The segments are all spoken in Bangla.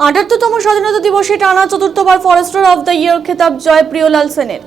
আটাত্তরতম স্বাধীনতা দিবসে টানা চতুর্থবার ফরেস্টার অব দ্য ইয়ার খেতাব জয় প্রিয়লাল সেনের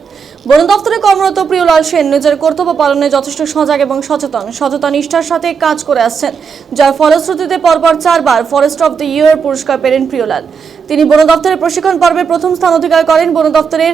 বন দপ্তরে কর্মরত প্রিয়লাল সেন নিজের কর্তব্য পালনে যথেষ্ট সজাগ এবং সচেতন। সচেতন নিষ্ঠার সাথে কাজ করে আসছেন, যার ফলশ্রুতিতে পরপর চারবার ফরেস্ট অফ দ্য ইয়ার পুরস্কার পেলেন প্রিয়লাল তিনি বন দপ্তরের প্রশিক্ষণ পর্বে প্রথম স্থান অধিকার করেন বন দপ্তরের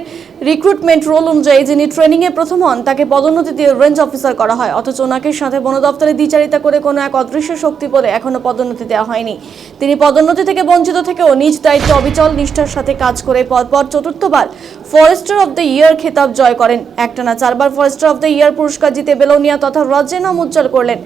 রিক্রুটমেন্ট রোল অনুযায়ী, যিনি ট্রেনিংয়ে প্রথম হন, তাকে পদোন্নতি দিয়ে রেঞ্জ অফিসার করা হয়। অথচ ওনাকে সাথে বন দপ্তরে দ্বিচারিতা করে কোনো এক অদৃশ্য শক্তি বলে এখনও পদোন্নতি দেওয়া হয়নি। তিনি পদোন্নতি থেকে বঞ্চিত থেকেও নিজ দায়িত্ব অবিচল নিষ্ঠার সাথে কাজ করে পরপর চতুর্থবার ফরেস্টার অফ দ্য ইয়ার খেতাব জয় করেন। একটানা চারবার ফরেস্টার অফ দ্য ইয়ার পুরস্কার জিতে বেলোনিয়া তথা রাজ্যে নাম উজ্জ্বল করলেন।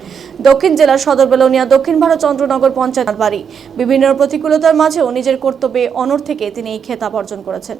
দক্ষিণ জেলার সদর বেলোনিয়া, দক্ষিণ ভারত চন্দ্রনগর পঞ্চায়েত বাড়ি। বিভিন্ন প্রতিকূলতার মাঝেও নিজের কর্তব্যে অনর থেকে তিনি এই খেতাব অর্জন করেছেন।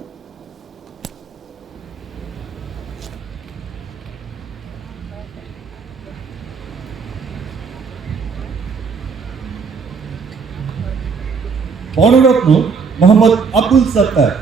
বনরত্ন মোহাম্মদ আব্দুল সত্তার।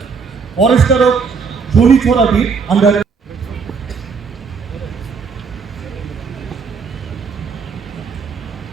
ফরেস্টার অফ धोनी छोड़ा भी अंदर